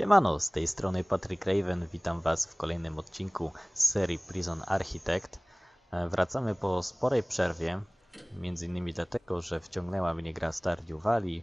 Siemano, z tej strony Patrick Raven, witam Was w kolejnym odcinku z serii Prison Architect. E, Wracamy po sporej przerwie, między innymi dlatego, że wciągnęła mnie gra Stardew Valley,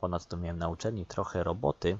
ponadto miałem na uczelni trochę roboty.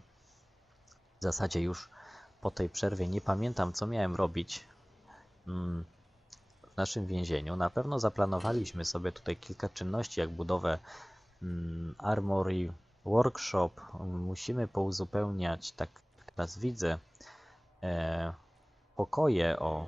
W zasadzie już po tej przerwie nie pamiętam co miałem robić mm, w naszym więzieniu. Na pewno zaplanowaliśmy sobie tutaj kilka czynności, jak budowę mm, Armory workshop musimy pouzupełniać, tak teraz widzę, e, pokoje o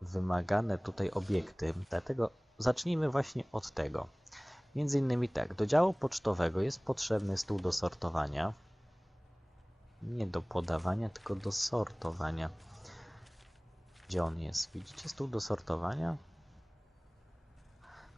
wymagane tutaj obiekty. Dlatego zacznijmy właśnie od tego. Między innymi tak, do działu pocztowego jest potrzebny stół do sortowania. Nie do podawania, tylko do sortowania. Gdzie on jest? Widzicie stół do sortowania?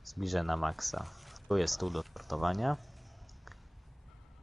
Zbliżę na maksa. Tu jest stół do sortowania.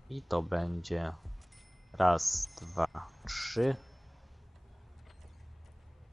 I to będzie raz, dwa, trzy,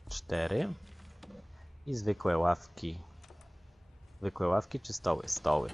cztery. I zwykłe ławki. Zwykłe ławki czy stoły? Stoły.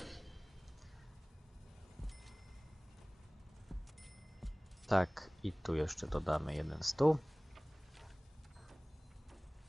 Tak, i tu jeszcze dodamy jeden stół.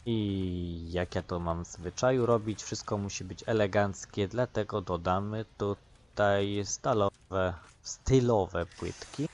I jak ja to mam w zwyczaju robić, wszystko musi być eleganckie, dlatego dodamy tutaj stalowe, stylowe płytki.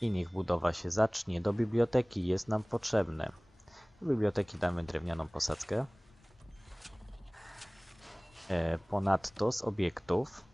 I niech budowa się zacznie. Do biblioteki jest nam potrzebne. Do biblioteki damy drewnianą posadzkę. E, ponadto z obiektów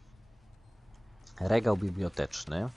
regał biblioteczny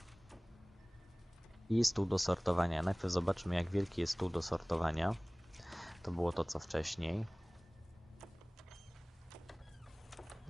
i stół do sortowania. Najpierw zobaczymy jak wielki jest stół do sortowania. To było to co wcześniej.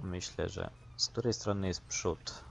Myślę, że z której strony jest przód?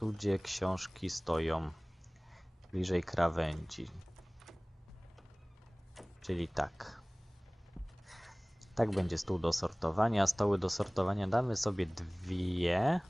Tu gdzie książki stoją bliżej krawędzi. Czyli tak. Tak będzie stół do sortowania. Stoły do sortowania damy sobie dwie.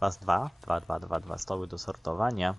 Raz, dwa, dwa, dwa, dwa, dwa stoły do sortowania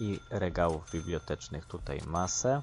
i regałów bibliotecznych tutaj masę.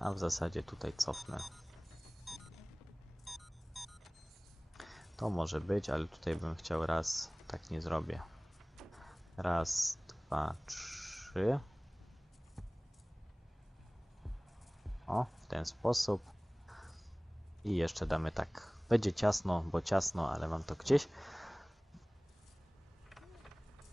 A w zasadzie tutaj cofnę. To może być, ale tutaj bym chciał raz, tak nie zrobię. Raz, dwa, trzy. O, w ten sposób. I jeszcze damy tak. Będzie ciasno, bo ciasno, ale mam to gdzieś.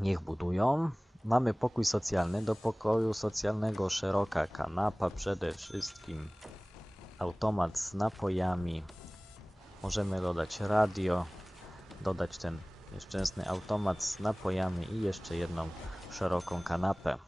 Niech budują. Mamy pokój socjalny. Do pokoju socjalnego szeroka kanapa przede wszystkim. Automat z napojami. Możemy dodać radio. Dodać ten nieszczęsny automat z napojami i jeszcze jedną szeroką kanapę.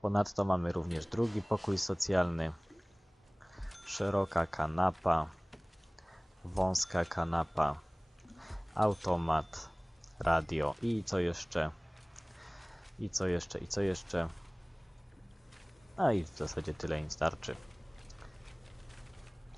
Ponadto mamy również drugi pokój socjalny szeroka kanapa, wąska kanapa, automat, radio i co jeszcze? I co jeszcze? I co jeszcze? A i w zasadzie tyle im starczy.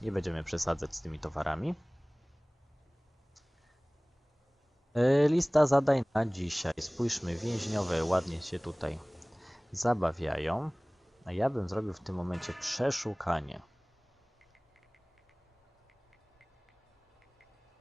Nie będziemy przesadzać z tymi towarami. E, lista zadań na dzisiaj. Spójrzmy, więźniowe ładnie się tutaj zabawiają. A ja bym zrobił w tym momencie przeszukanie.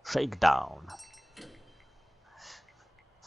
Shakedown.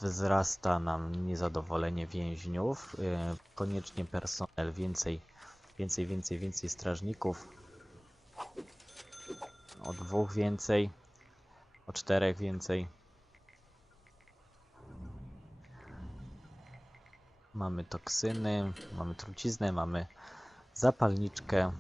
Wzrasta nam niezadowolenie więźniów. Yy, koniecznie personel, więcej, więcej, więcej, więcej strażników. O dwóch więcej. O czterech więcej. Mamy toksyny, mamy truciznę, mamy zapalniczkę.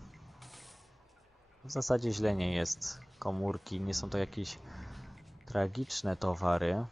W zasadzie źle nie jest. Komórki, nie są to jakieś tragiczne towary.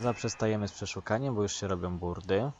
Zaprzestajemy z przeszukaniem, bo już się robią burdy.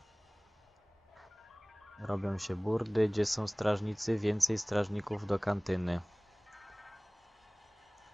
Robią się burdy, gdzie są strażnicy, więcej strażników do kantyny.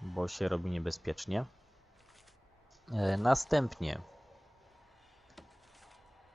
Bo się robi niebezpiecznie. E, następnie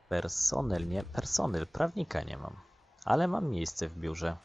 personel, nie personel, prawnika nie mam, ale mam miejsce w biurze.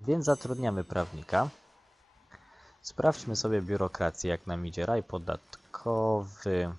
Więc zatrudniamy prawnika. Sprawdźmy sobie biurokrację, jak nam idzie. Raj podatkowy,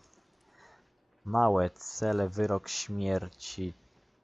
małe cele, wyrok śmierci,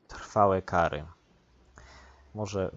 trwałe kary. Może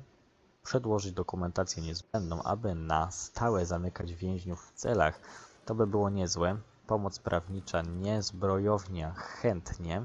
przedłożyć dokumentację niezbędną, aby na stałe zamykać więźniów w celach. To by było niezłe. Pomoc prawnicza, nie zbrojownia, chętnie.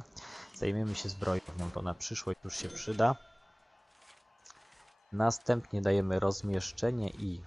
Zajmiemy się zbrojownią, to na przyszłość już się przyda. Następnie dajemy rozmieszczenie i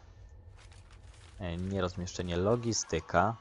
e, nie rozmieszczenie, logistyka.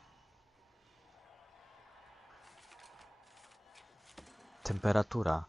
Temperatura.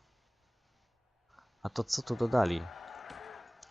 A to co tu dodali?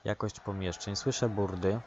Jakość pomieszczeń. Słyszę burdy.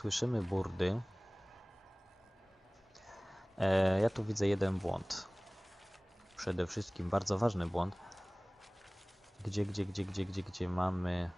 Słyszymy burdy. E, ja tu widzę jeden błąd. Przede wszystkim bardzo ważny błąd. Gdzie, gdzie, gdzie, gdzie, gdzie, gdzie mamy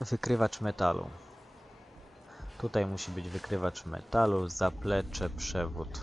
wykrywacz metalu. Tutaj musi być wykrywacz metalu, zaplecze, przewód.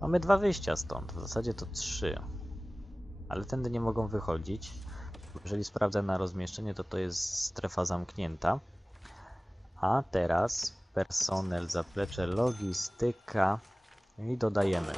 Mamy dwa wyjścia stąd, w zasadzie to trzy. Ale tędy nie mogą wychodzić. Jeżeli sprawdzę na rozmieszczenie, to to jest strefa zamknięta. A teraz personel, zaplecze, logistyka i dodajemy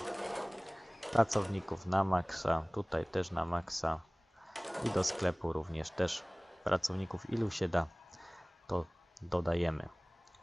pracowników na maksa, tutaj też na maksa i do sklepu również też pracowników ilu się da, to dodajemy.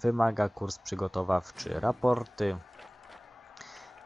Wymaga kurs przygotowawczy, raporty,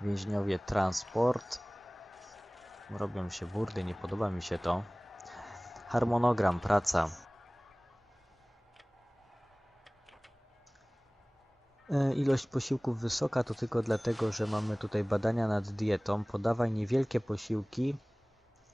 więźniowie transport, robią się burdy, nie podoba mi się to. Harmonogram, praca. E, Ilość posiłków wysoka to tylko dlatego, że mamy tutaj badania nad dietą. Podawaj niewielkie posiłki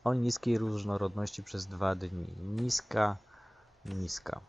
o niskiej różnorodności przez dwa dni. Niska, niska.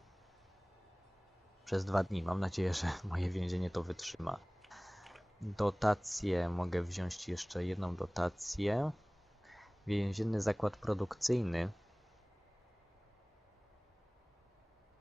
Przez dwa dni. Mam nadzieję, że moje więzienie to wytrzyma. Dotacje. Mogę wziąć jeszcze jedną dotację. Więzienny zakład produkcyjny.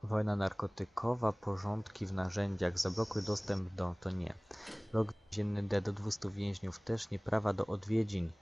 Wojna narkotykowa, porządki w narzędziach, zablokuj dostęp do... to nie. Blok więzienny D do 200 więźniów też nie, prawa do odwiedzin.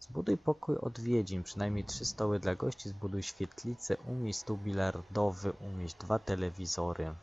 Zbuduj pokój odwiedzin, przynajmniej 3 stoły dla gości, zbuduj świetlicę, umieść stół bilardowy, umieść dwa telewizory.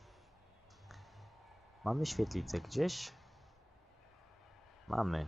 Mamy świetlicę gdzieś? Mamy.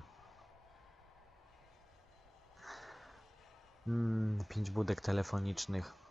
Mm, pięć budek telefonicznych.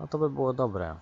No to by było dobre.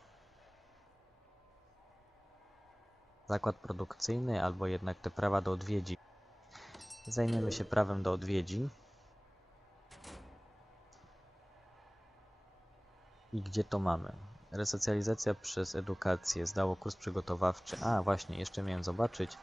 Zakład produkcyjny, albo jednak te prawa do odwiedzin. Zajmiemy się prawem do odwiedzin. I gdzie to mamy? Resocjalizacja przez edukację. Zdało kurs przygotowawczy. A, właśnie, jeszcze miałem zobaczyć,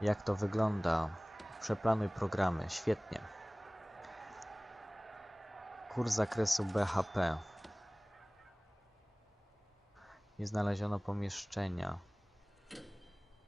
jak to wygląda. Przeplanuj programy. Świetnie. Kurs zakresu BHP. Nie znaleziono pomieszczenia.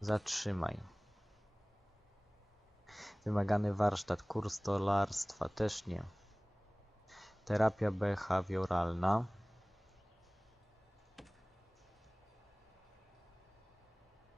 Zatrzymaj. Wymagany warsztat, kurs stolarstwa też nie. Terapia behawioralna.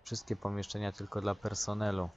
Wszystkie pomieszczenia tylko dla personelu.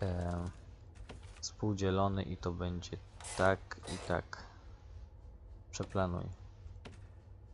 Eee, współdzielony i to będzie tak i tak. Przeplanuj.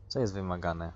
Co jest wymagane?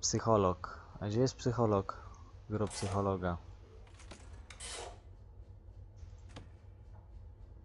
Psycholog. A gdzie jest psycholog? Biuro psychologa.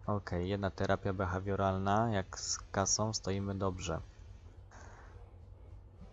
Ok, jedna terapia behawioralna. Jak z kasą stoimy dobrze.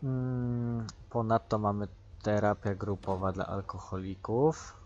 Mm, ponadto mamy terapia grupowa dla alkoholików.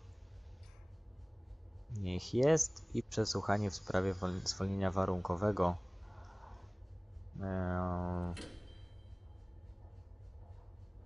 Niech jest. I przesłuchanie w sprawie wol- zwolnienia warunkowego.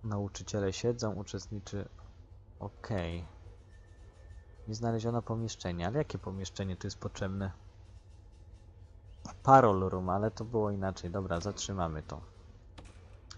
Nauczyciele siedzą, uczestniczy. Ok. Nie znaleziono pomieszczenia, ale jakie pomieszczenie tu jest potrzebne? Parol room, ale to było inaczej. Dobra, zatrzymamy to.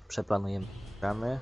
Przeplanujemy programy.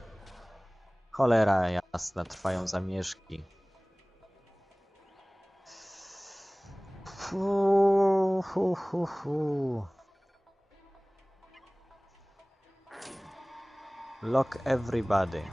Cholera jasna, trwają zamieszki. Fu. Lock everybody.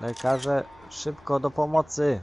Lekarze, szybko do pomocy!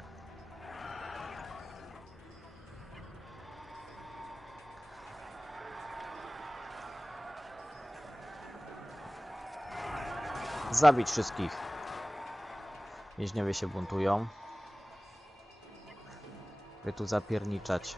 Zabić wszystkich! Więźniowie się buntują. By tu zapierniczać.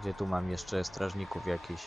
Gdzie tu mam jeszcze strażników jakiś?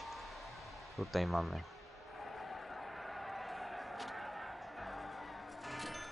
Tutaj mamy.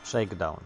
Shakedown.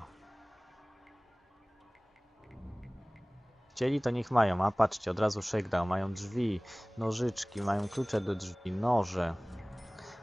Chcieli to niech mają, a patrzcie, od razu shakedown. Mają drzwi, nożyczki, mają klucze do drzwi, noże.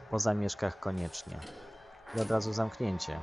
Po zamieszkach koniecznie. I od razu zamknięcie.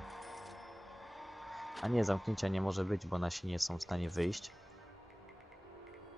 A nie, zamknięcia nie może być, bo nasi nie są w stanie wyjść.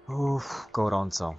Uff, gorąco.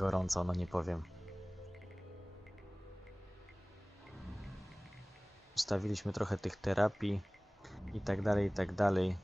Gorąco, no nie powiem. Ustawiliśmy trochę tych terapii i tak dalej, i tak dalej.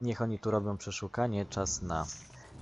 Niech oni tu robią przeszukanie. Czas na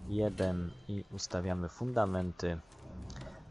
jeden i ustawiamy fundamenty.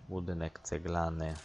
Budynek ceglany.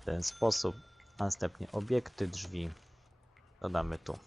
W ten sposób. Następnie obiekty drzwi. Dodamy tu.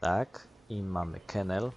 Tak. I mamy kennel.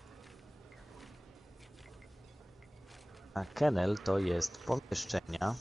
A kennel to jest pomieszczenia.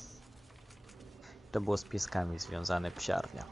To było z pieskami związane psiarnia.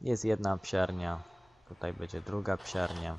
Jest jedna psiarnia. Tutaj będzie druga psiarnia.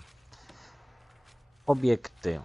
Obiekty.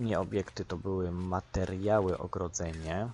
Nie obiekty, to były materiały ogrodzenie.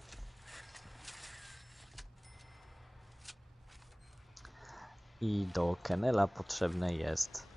I do kennela potrzebne jest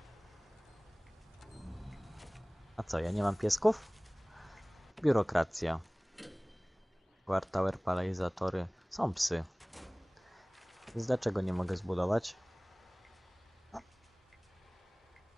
a co, ja nie mam piesków? Biurokracja. War Tower, paralizatory. Są psy. Więc dlaczego nie mogę zbudować?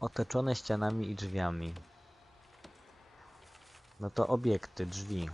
Otoczone ścianami i drzwiami. No to obiekty, drzwi.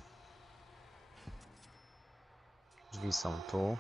Drzwi są tu.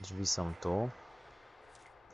Drzwi są tu.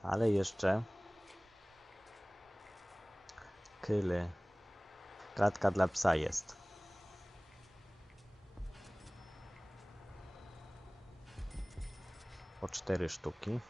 Ale jeszcze... Kyle. Klatka dla psa jest. Po cztery sztuki.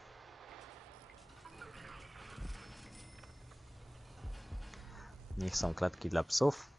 Niech są klatki dla psów.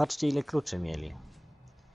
Patrzcie ile kluczy mieli.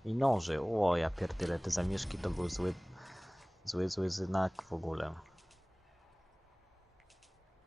I noży. O, ja pierdyle, te zamieszki to był zły, zły, zły znak w ogóle.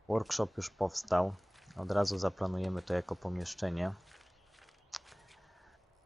Workshop już powstał. Od razu zaplanujemy to jako pomieszczenie.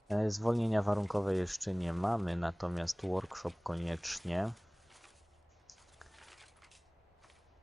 E, Zwolnienia warunkowe jeszcze nie mamy, natomiast workshop koniecznie.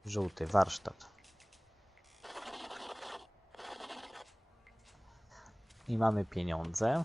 Żółty warsztat. I mamy pieniądze.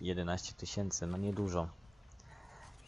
11 tysięcy, no niedużo.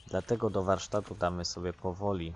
Dlatego do warsztatu damy sobie powoli.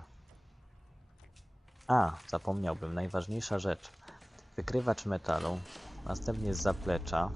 A, zapomniałbym, najważniejsza rzecz. Wykrywacz metalu, następnie z zaplecza.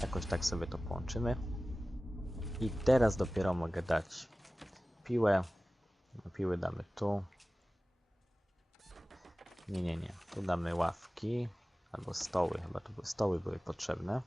Jakoś tak sobie to połączymy. I teraz dopiero mogę dać piłę. No, piły damy tu. Nie, nie, nie. Tu damy ławki. Albo stoły. Chyba tu były, stoły były potrzebne.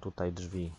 Tutaj drzwi.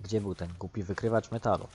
Gdzie był ten głupi wykrywacz metalu?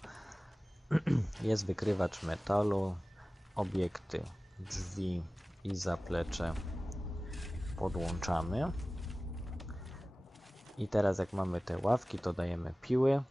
Jest wykrywacz metalu, obiekty, drzwi i zaplecze podłączamy. I teraz jak mamy te ławki, to dajemy piły.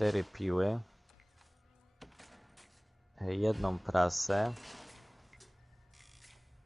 Cztery piły. Jedną prasę.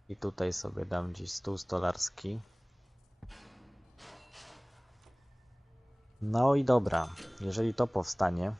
I tutaj sobie dam gdzieś stół stolarski. No i dobra, jeżeli to powstanie,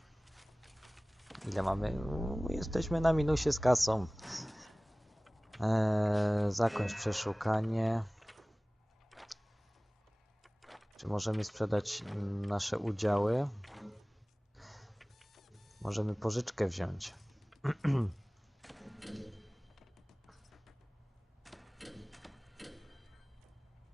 ile mamy? Jesteśmy na minusie z kasą. Eee, zakończ przeszukanie. Czy możemy sprzedać nasze udziały? Możemy pożyczkę wziąć.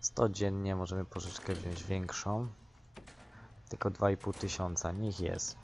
Sto dziennie możemy pożyczkę wziąć większą. Tylko 2,5 tysiąca, niech jest.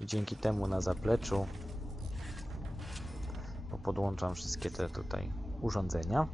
I dzięki temu na zapleczu podłączam wszystkie te tutaj urządzenia.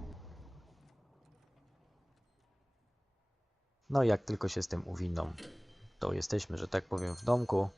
No jak tylko się z tym uwiną, to jesteśmy, że tak powiem, w domku.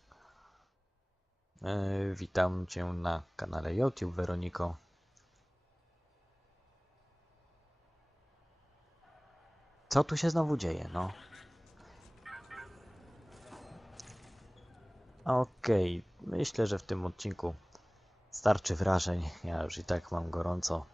Yy, witam Cię na kanale YouTube, Weroniko. Co tu się znowu dzieje, no? Okej, myślę, że w tym odcinku starczy wrażeń. Ja już i tak mam gorąco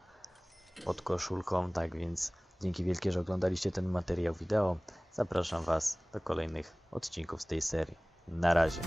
pod koszulką, tak więc dzięki wielkie, że oglądaliście ten materiał wideo. Zapraszam Was do kolejnych odcinków z tej serii. Na razie.